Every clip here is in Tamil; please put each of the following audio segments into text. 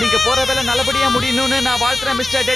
நீங்க போற வேலை நல்லபடியா முடியணும்னு நான் வாழ்த்துறேன் மிஸ்டர்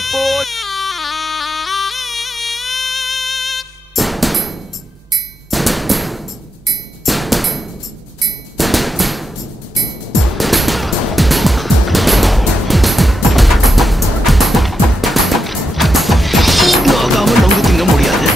திங்க முடியாது.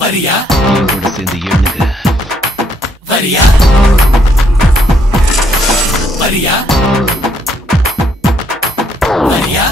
வரியா? கூட சேர்ந்து எண்ணுங்க வரியா? வரியா வரியா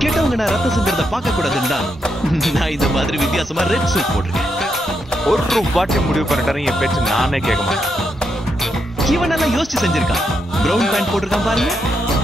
கேட்டவங்க நான் ரத்த சிந்தறத பார்க்க கூடாதுன்னு தான் நான் இந்த மாதிரி வித்தியாசமா ரெட் சூட் போட்டிருக்கேன். ஒரு வாட்டி முடிவு பண்ணிட்டாரு என் பேச்சு நானே கேட்க மாட்டேன். இவன் நல்லா யோசிச்சு செஞ்சிருக்கான். பிரவுன் பேண்ட் போட்டிருக்கான் பாருங்க.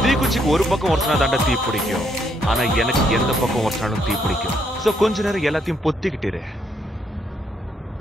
தீக்குச்சிக்கு ஒரு பக்கம் ஒருத்தனா தாண்டா தீ பிடிக்கும். ஆனா எனக்கு எந்த பக்கம் ஒருத்தனாலும் தீ பிடிக்கும். சோ கொஞ்ச நேரம் எல்லாத்தையும் பொத்திக்கிட்டு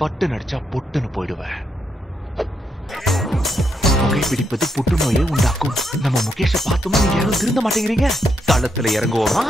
பட்டு நடிச்சா பொட்டுன்னு போயிடுவேன். புகைப்பிடிப்பது புற்றுநோயை உண்டாக்கும். நம்ம முகேஷ பார்த்தோமா நீங்க யாரும் திருந்த மாட்டேங்கிறீங்க? தளத்துல இறங்குவோமா?